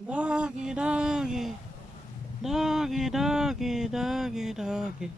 Doggy, doggy. Doggy, doggy, doggy, doggy.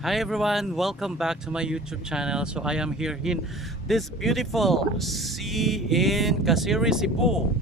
Hi everyone, welcome back to my YouTube channel. So I am here in this beautiful sea in Kasiri, Cebu.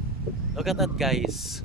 Look at that guys.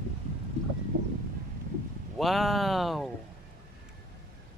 Wow!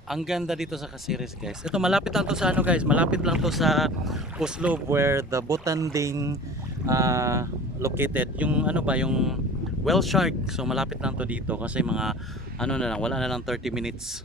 Ang ganda dito sa Kasiris guys. Ito malapit lang to sa ano guys, malapit lang to sa Oslo where the Botanding uh, located. Yung ano ba, yung Whale Shark. So malapit lang to dito kasi mga ano na lang, wala na lang 30 minutes.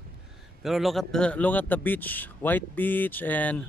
Pero look at the look at the beach, white beach and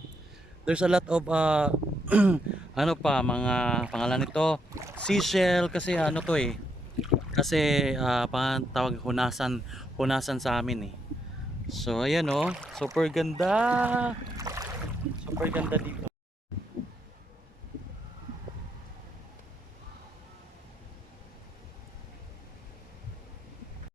there's a lot of uh, ano pa mga pangalan nito, seashell kasi ano to eh. Kasi uh, tawag hunasan hunasan sa amin eh. So ayan oh, super ganda. Super ganda dito.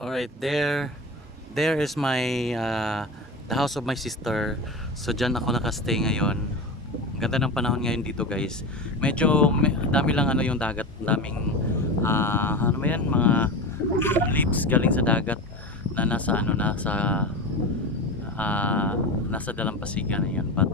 Alright, there there is my uh, the house of my sister. So diyan ako nakastay ngayon. Ang ganda ng panahon ngayon dito, guys. Medyo may, dami lang ano yung dagat, daming ah, ano ba yan, mga leaves galing sa dagat na nasa ano nasa ah, nasa dalampasigan na yan. But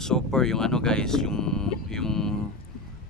super yung ano guys, yung yung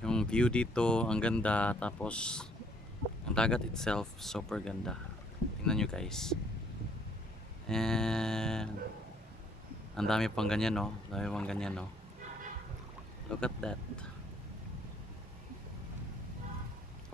yung view dito, ang ganda tapos ang dagat itself super ganda. Tingnan nyo guys. And ang dami pang ganyan no. Ang dami pang ganyan no. Look at that.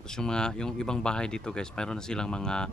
Tapos yung mga yung ibang bahay dito guys, mayroon na silang mga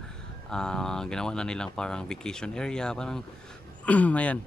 ah, ginawa na nilang parang vacation area, parang ayan.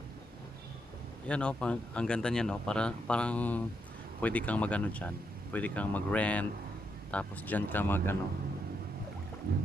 Yan oh, pang, ang ganda niya no, para parang pwede kang magano diyan. Pwede kang mag-rent tapos diyan ka magano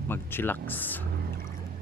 mag-chillax.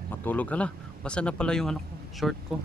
Matulog ka la. Basta na pala yung ano ko, short ko.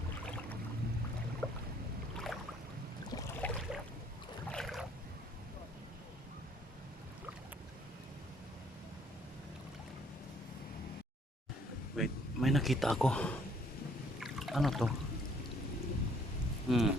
Wait, may nakita ako. Ano to? Hmm.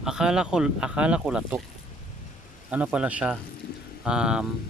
Akala ko, akala ko lato. Ano pala siya? Um,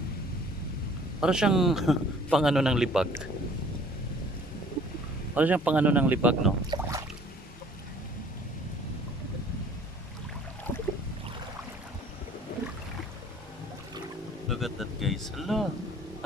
para siyang pang ano ng libag. Para siyang pang ano ng libag, no? Look at that guys. Hala,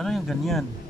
ano yung ganyan?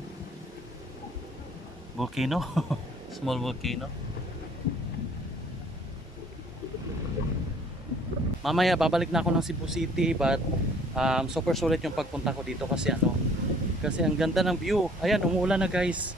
Volcano? Small volcano? Mamaya babalik na ako ng Cebu City but um, super sulit yung pagpunta ko dito kasi ano kasi ang ganda ng view. Ayan, umuulan na guys.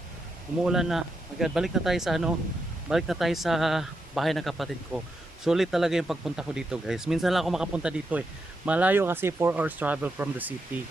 Umuulan na. Agad balik na tayo sa ano, balik na tayo sa bahay ng kapatid ko. Sulit talaga yung pagpunta ko dito guys. Minsan lang ako makapunta dito eh. Malayo kasi 4 hours travel from the city.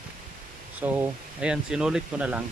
So, ayan, sinulit ko na lang.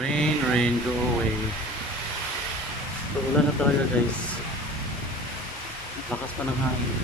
Rain, rain, go away. So, ulan na talaga guys. Lakas pa ng hangin.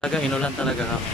Talaga, inulan talaga kami.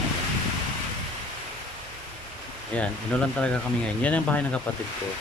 Ayan, inulan talaga kami ngayon. Yan ang bahay ng kapatid ko.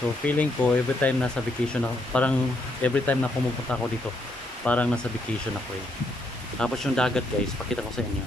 So, feeling ko, every time nasa vacation ako, parang every time na pumupunta ako dito, parang nasa vacation ako eh. Tapos yung dagat guys, pakita ko sa inyo.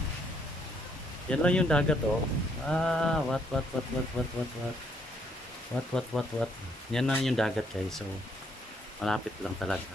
Yan lang yung dagat oh. Ah, what, what, what, what, what, what, what. What, what, what, what. Yan lang yung dagat guys. So, malapit lang talaga.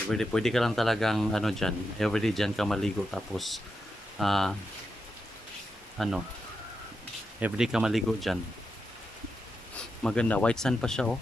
Everyday, pwede ka lang talagang ano dyan, everyday dyan ka maligo tapos ah ano everyday ka maligo dyan maganda, white sand pa siya oh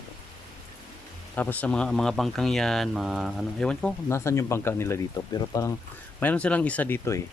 tapos sa mga mga bangkang yan mga ano, ewan ko nasan yung bangka nila dito pero parang mayroon silang isa dito eh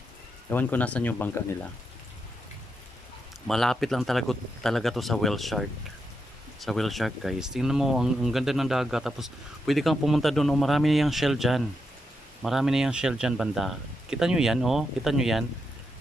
ewan ko nasan yung bangka nila. Malapit lang talaga, talaga to sa whale shark. Sa whale shark guys. Tingnan mo ang, ang ganda ng dagat. Tapos pwede kang pumunta doon oh, marami na yung shell dyan. Marami na yung shell dyan banda. Kita nyo yan oh kita nyo yan.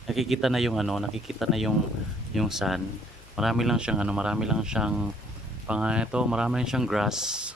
Nakikita na yung ano nakikita na yung yung sun marami lang siyang ano marami lang siyang pang ano ito marami lang siyang grass.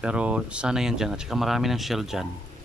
Pero sana yan dyan. At saka marami ng shell dyan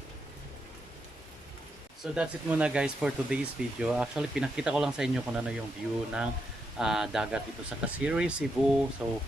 So that's it muna guys for today's video. Actually pinakita ko lang sa inyo kung ano yung view ng ah, dagat dito sa Kasiri, Cebu. So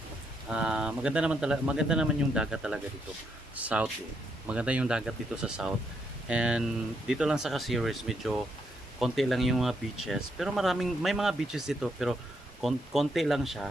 Ah, maganda naman talaga maganda naman yung dagat talaga dito. South eh. Maganda yung dagat dito sa south. And dito lang sa Casiris medyo konti lang yung mga beaches. Pero maraming may mga beaches dito pero kon, konti lang siya.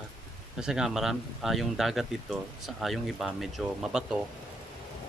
Kasi nga maram, ah, yung dagat dito sa ah, yung iba medyo mabato.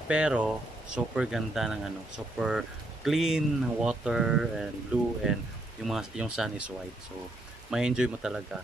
Pero super ganda ng ano, super clean water and blue and yung mga yung sun is white. So may enjoy mo talaga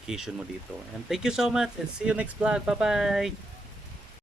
vacation mo dito. And thank you so much and see you next vlog. Bye-bye.